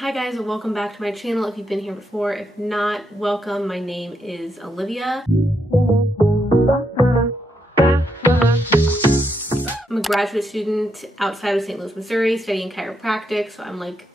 Hi guys, and welcome back to my channel if you've been here before. If not, welcome. My name is Olivia. I'm a graduate student outside of St. Louis, Missouri, studying chiropractic, so I'm like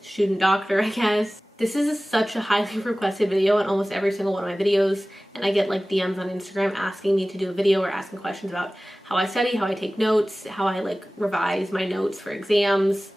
student doctor, I guess. This is a, such a highly requested video in almost every single one of my videos, and I get like DMs on Instagram asking me to do a video or asking questions about how I study, how I take notes, how I like revise my notes for exams,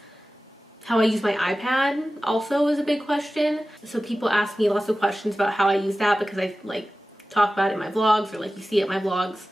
how I use my iPad also is a big question. So people ask me lots of questions about how I use that because I like talk about it in my vlogs or like you see it in my vlogs.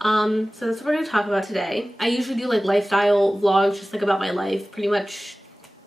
Um, so that's what we're gonna talk about today. I usually do like lifestyle vlogs just like about my life, pretty much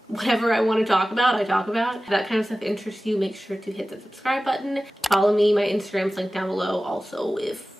whatever I want to talk about, I talk about. If that kind of stuff interests you, make sure to hit the subscribe button. Follow me, my Instagram's linked down below also if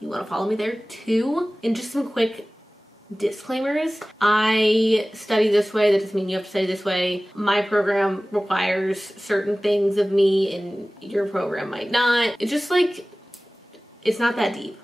you want to follow me there too. And just some quick disclaimers. I study this way, that doesn't mean you have to study this way. My program requires certain things of me and your program might not. It's just like, it's not that deep.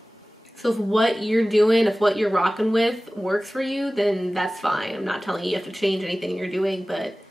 So if what you're doing, if what you're rocking with works for you, then that's fine. I'm not telling you you have to change anything you're doing, but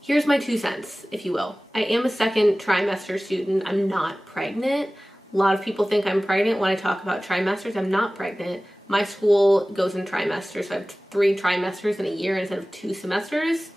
here's my two cents, if you will. I am a second trimester student. I'm not pregnant. A lot of people think I'm pregnant when I talk about trimesters. I'm not pregnant. My school goes in trimesters, so I have three trimesters in a year instead of two semesters.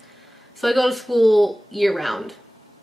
So I go to school year round,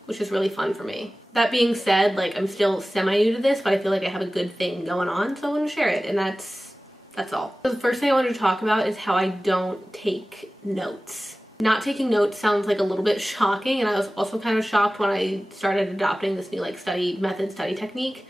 which is really fun for me. That being said, like I'm still semi-new to this, but I feel like I have a good thing going on, so I want to share it, and that's that's all. So the first thing I wanted to talk about is how I don't take notes. Not taking notes sounds like a little bit shocking, and I was also kind of shocked when I started adopting this new like study method, study technique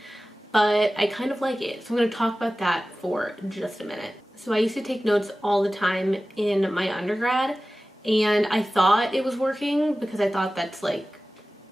but I kind of like it. So I'm to talk about that for just a minute. So I used to take notes all the time in my undergrad and I thought it was working because I thought that's like,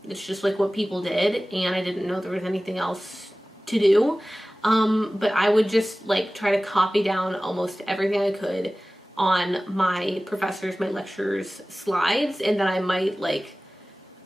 it's just like what people did and I didn't know there was anything else to do. Um, but I would just like try to copy down almost everything I could on my professors, my lecturers' slides and then I might like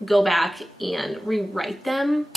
go back and rewrite them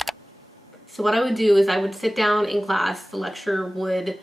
so what I would do is I would sit down in class, the lecturer would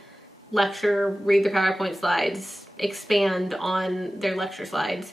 lecture, read the PowerPoint slides, expand on their lecture slides,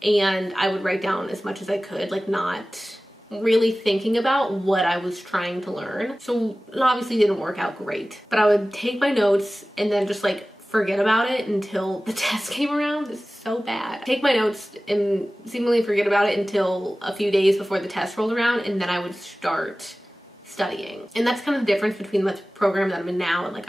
and I would write down as much as I could, like not really thinking about what I was trying to learn. So it obviously didn't work out great, but I would take my notes and then just like forget about it until the test came around. This is so bad. Take my notes and seemingly forget about it until a few days before the test rolled around and then I would start studying. And that's kind of the difference between the program that I'm in now and like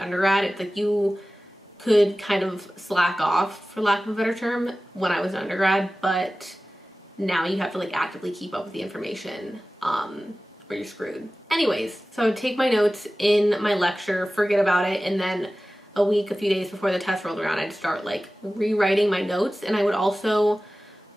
undergrad. It's like you could kind of slack off, for lack of a better term, when I was an undergrad, but now you have to like actively keep up with the information um, or you're screwed. Anyways, so I would take my notes in my lecture, forget about it, and then a week, a few days before the test rolled around, I'd start like rewriting my notes and I would also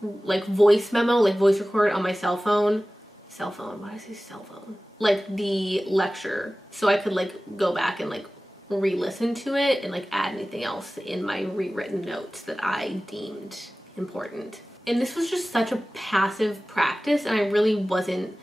like voice memo, like voice record on my cell phone. Cell phone, why I say cell phone? like the lecture so I could like go back and like re-listen to it and like add anything else in my rewritten notes that I deemed important. And this was just such a passive practice and I really wasn't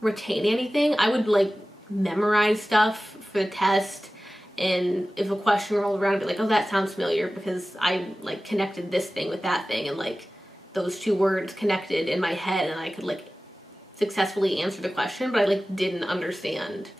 retaining anything. I would like memorize stuff for the test and if a question rolled around I'd be like, oh that sounds familiar because I like connected this thing with that thing and like those two words connected in my head and I could like successfully answer the question, but I like didn't understand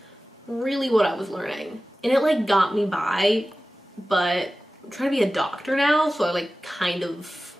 really what I was learning. And it like got me by, but I'm trying to be a doctor now, so I like kind of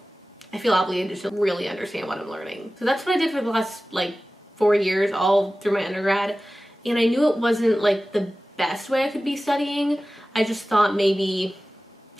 I feel obligated to really understand what I'm learning. So that's what I did for the last like four years, all through my undergrad. And I knew it wasn't like the best way I could be studying. I just thought maybe,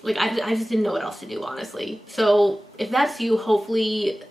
like I, I just didn't know what else to do, honestly. So if that's you, hopefully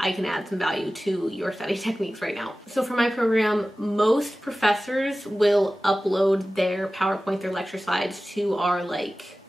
I can add some value to your study techniques right now. So for my program, most professors will upload their PowerPoint, their lecture slides to our like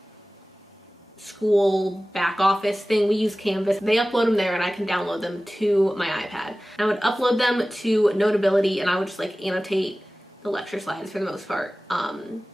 school back office thing. We use Canvas. They upload them there and I can download them to my iPad. I would upload them to Notability and I would just like annotate the lecture slides for the most part. Um,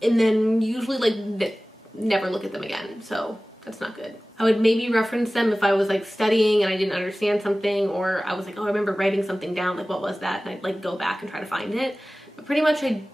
and then usually like never look at them again. So that's not good. I would maybe reference them if I was like studying and I didn't understand something or I was like, oh, I remember writing something down, like what was that? And I'd like go back and try to find it. But pretty much I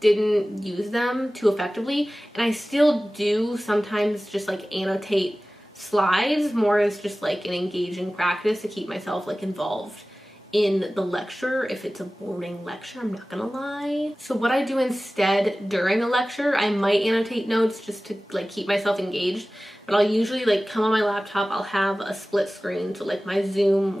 didn't use them too effectively. And I still do sometimes just like annotate slides more as just like an engaging practice to keep myself like involved in the lecture if it's a boring lecture i'm not gonna lie. So what i do instead during a lecture i might annotate notes just to like keep myself engaged but i'll usually like come on my laptop i'll have a split screen so like my zoom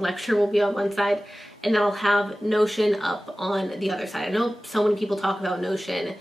lecture will be on one side and then i'll have notion up on the other side. I know so many people talk about notion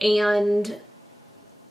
and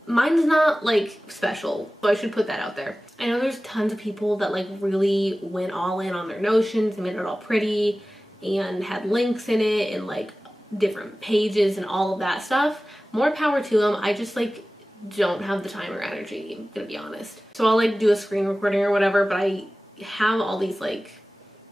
mine's not like special so i should put that out there I know there's tons of people that like really went all in on their notions and made it all pretty and had links in it and like different pages and all of that stuff. More power to them. I just like don't have the time or energy, I'm gonna be honest. So I'll like do a screen recording or whatever, but I have all these like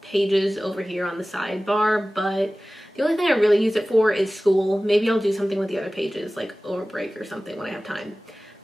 pages over here on the sidebar, but the only thing I really use it for is school. Maybe I'll do something with the other pages, like over break or something when I have time.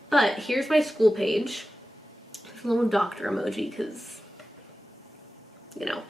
But here's my school page There's a little doctor emoji because, you know.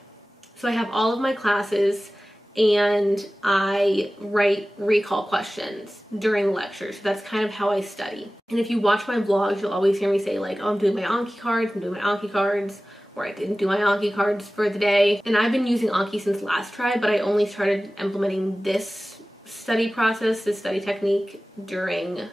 So I have all of my classes and I write recall questions during the lecture. So that's kind of how I study. And if you watch my vlogs, you'll always hear me say like, oh, I'm doing my Anki cards, I'm doing my Anki cards, or I didn't do my Anki cards for the day. And I've been using Anki since last try, but I only started implementing this study process, this study technique during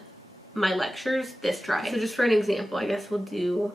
my lectures this try. So just for an example, I guess we'll do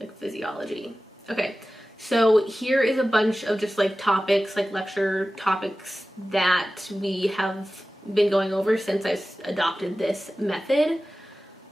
like physiology. Okay, so here is a bunch of just like topics, like lecture topics that we have been going over since I've adopted this method.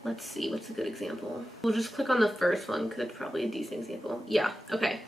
Let's see, what's a good example? We'll just click on the first one because it's probably a decent example. Yeah, okay.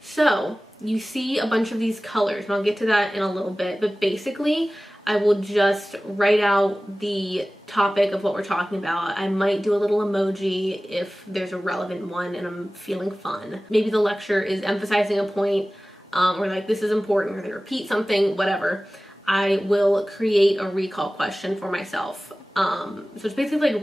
So you see a bunch of these colors and I'll get to that in a little bit, but basically I will just write out the topic of what we're talking about. I might do a little emoji if there's a relevant one and I'm feeling fun. Maybe the lecture is emphasizing a point um, or like this is important or they repeat something, whatever. I will create a recall question for myself. Um, so it's basically like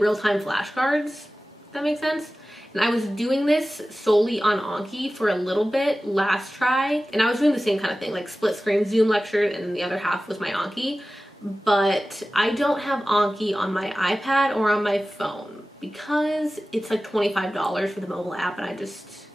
real-time flashcards, that makes sense? And I was doing this solely on Anki for a little bit last try. And I was doing the same kind of thing, like split screen Zoom lecture and the other half was my Anki. But I don't have Anki on my iPad or on my phone because it's like $25 for the mobile app and I just,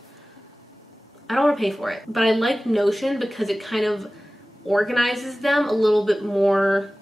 I don't want to pay for it. But I like Notion because it kind of organizes them a little bit more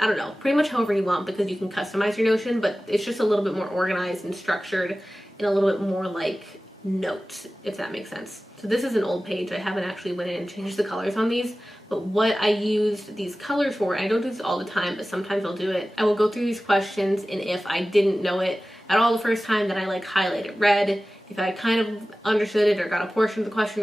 I don't know, pretty much however you want because you can customize your Notion, but it's just a little bit more organized and structured and a little bit more like notes, if that makes sense. So this is an old page. I haven't actually went in and changed the colors on these, but what I used these colors for, I don't do this all the time, but sometimes I'll do it. I will go through these questions and if I didn't know it at all the first time, then I like highlight it red. If I kind of understood it or got a portion of the question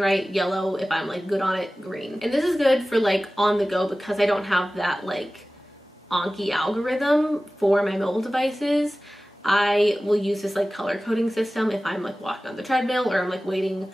right, yellow. If I'm like good on it, green. And this is good for like on the go because I don't have that like Anki algorithm for my mobile devices. I will use this like color coding system if I'm like walking on the treadmill or I'm like waiting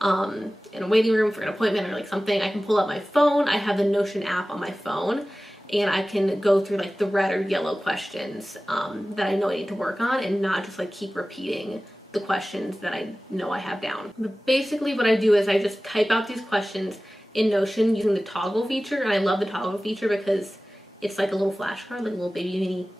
um, in a waiting room for an appointment or like something. I can pull up my phone. I have the Notion app on my phone and I can go through like the red or yellow questions um, that I know I need to work on and not just like keep repeating the questions that I know I have down. But basically what I do is I just type out these questions in Notion using the toggle feature and I love the toggle feature because it's like a little flashcard, like a little baby mini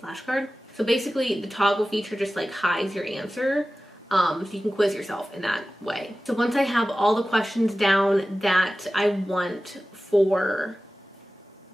flashcard. So basically the toggle feature just like hides your answer um, so you can quiz yourself in that way. So once I have all the questions down that I want for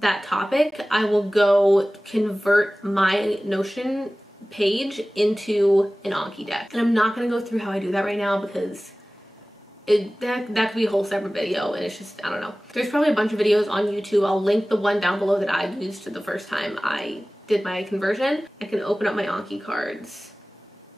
that topic, I will go convert my Notion page into an Anki deck. And I'm not going to go through how I do that right now because it, that, that could be a whole separate video and it's just, I don't know. There's probably a bunch of videos on YouTube. I'll link the one down below that I used the first time I did my conversion. I can open up my Anki cards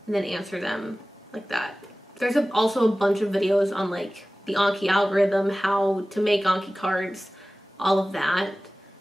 and then answer them like that. There's a, also a bunch of videos on like the Anki algorithm, how to make Anki cards, all of that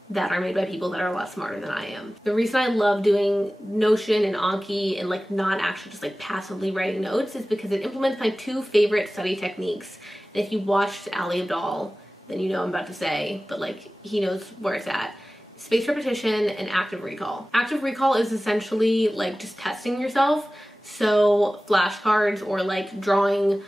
that are made by people that are a lot smarter than I am. The reason I love doing Notion and Anki and like not actually just like passively writing notes is because it implements my two favorite study techniques. And if you watched Ali Abdaal, then you know I'm about to say, but like he knows where it's at. Spaced repetition and active recall. Active recall is essentially like just testing yourself. So flashcards or like drawing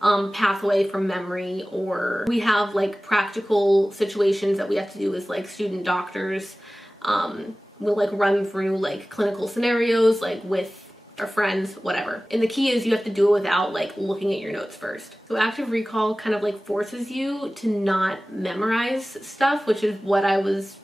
um, pathway from memory or we have like practical situations that we have to do as like student doctors. Um, we'll like run through like clinical scenarios like with our friends, whatever. And the key is you have to do it without like looking at your notes first. So active recall kind of like forces you to not memorize stuff, which is what I was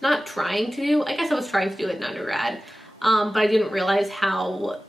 not trying to do. I guess I was trying to do it in undergrad, um, but I didn't realize how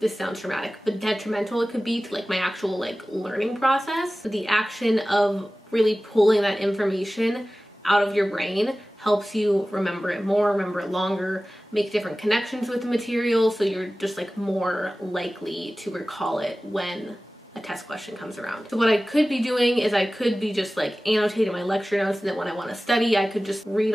this sounds traumatic, but detrimental it could be to like my actual like learning process. The action of really pulling that information out of your brain helps you remember it more, remember it longer, make different connections with the material so you're just like more likely to recall it when a test question comes around. So what I could be doing is I could be just like annotating my lecture notes and then when I want to study I could just read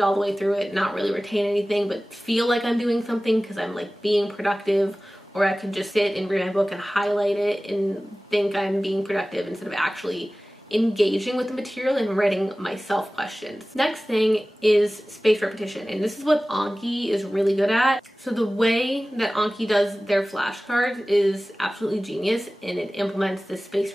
all the way through it, not really retain anything but feel like I'm doing something because I'm like being productive or I could just sit and read my book and highlight it and think I'm being productive instead of actually engaging with the material and writing myself questions. Next thing is spaced repetition, and this is what Anki is really good at. So the way that Anki does their flashcards is absolutely genius, and it implements this spaced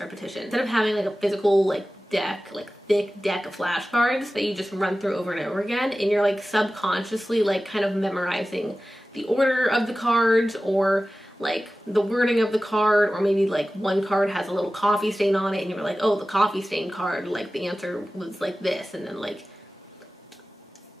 repetition. Instead of having like a physical like deck, like thick deck of flashcards that you just run through over and over again, and you're like subconsciously like kind of memorizing the order of the cards or like the wording of the card or maybe like one card has a little coffee stain on it and you're like oh the coffee stain card like the answer was like this and then like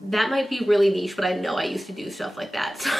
that might be really niche but I know I used to do stuff like that so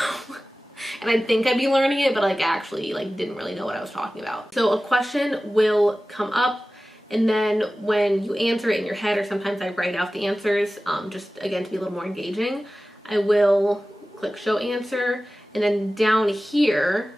and I think I'd be learning it but like actually like didn't really know what I was talking about. So a question will come up and then when you answer it in your head or sometimes I write out the answers um, just again to be a little more engaging I will click show answer and then down here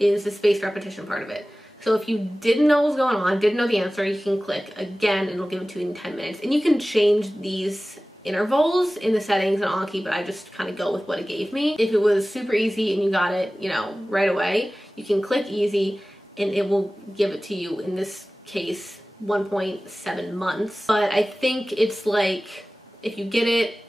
is the spaced repetition part of it. So if you didn't know what was going on, didn't know the answer, you can click again and it'll give it to you in 10 minutes. And you can change these intervals in the settings in Anki, but I just kind of go with what it gave me. If it was super easy and you got it, you know, right away, you can click easy and it will give it to you in this case 1.7 months. But I think it's like if you get it,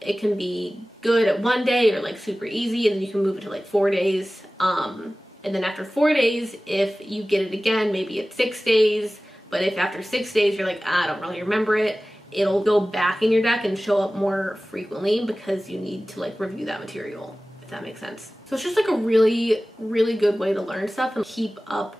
it can be good at one day or like super easy and then you can move it to like four days. Um, and then after four days, if you get it again, maybe it's six days. But if after six days you're like, ah, I don't really remember it, it'll go back in your deck and show up more frequently because you need to like review that material, if that makes sense. So it's just like a really, really good way to learn stuff and keep up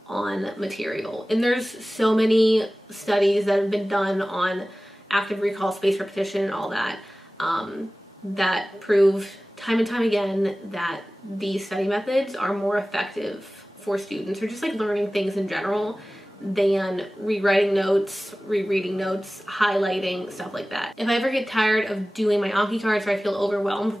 on material. And there's so many studies that have been done on active recall, spaced repetition, and all that, um, that prove time and time again that these study methods are more effective for students or just like learning things in general than rewriting notes, rereading notes, highlighting, stuff like that. If I ever get tired of doing my Anki cards or I feel overwhelmed with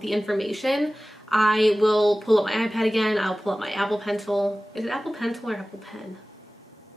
the information, I will pull up my iPad again, I'll pull up my Apple Pencil. Is it Apple Pencil or Apple Pen?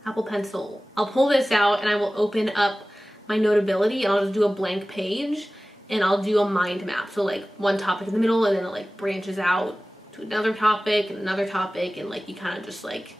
Apple Pencil. I'll pull this out and I will open up my Notability and I'll just do a blank page and I'll do a mind map. So like one topic in the middle and then it like branches out to another topic and another topic and like you kind of just like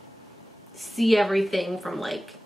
see everything from like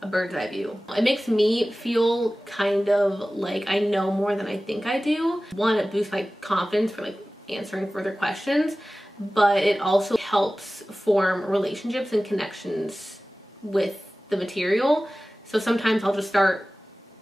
a bird's eye view. It makes me feel kind of like I know more than I think I do. One, it boosts my confidence for like answering further questions, but it also helps form relationships and connections with the material. So sometimes I'll just start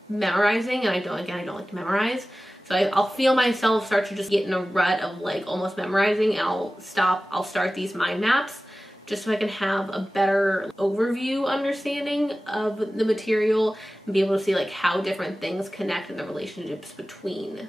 memorizing and I don't, again, I don't like to memorize. So I, will feel myself start to just get in a rut of like almost memorizing and I'll stop, I'll start these mind maps just so I can have a better overview understanding of the material and be able to see like how different things connect and the relationships between a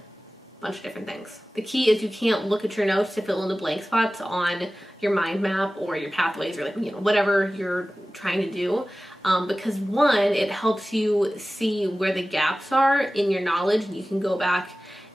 bunch of different things. The key is you can't look at your notes to fill in the blank spots on your mind map or your pathways or like, you know, whatever you're trying to do. Um, because one, it helps you see where the gaps are in your knowledge and you can go back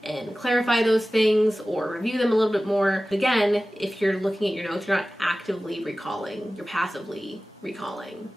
and clarify those things or review them a little bit more. Again, if you're looking at your notes, you're not actively recalling, you're passively recalling.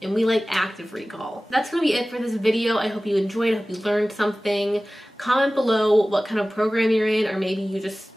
And we like active recall. That's gonna be it for this video. I hope you enjoyed, I hope you learned something. Comment below what kind of program you're in or maybe you just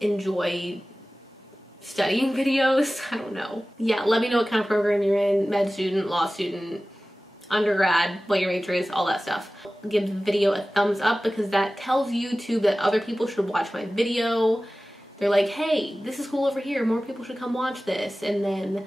enjoy studying videos. I don't know. Yeah, let me know what kind of program you're in, med student, law student, undergrad, what your major is, all that stuff. Give the video a thumbs up because that tells YouTube that other people should watch my video. They're like, hey, this is cool over here. More people should come watch this. And then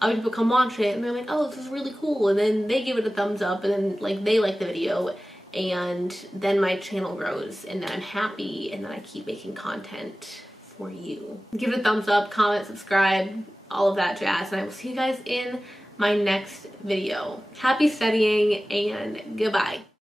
other people come watch it and they're like, oh, this is really cool. And then they give it a thumbs up and then like they like the video and then my channel grows and then I'm happy and then I keep making content for you. Give it a thumbs up, comment, subscribe, all of that jazz, and I will see you guys in my next video. Happy studying and goodbye.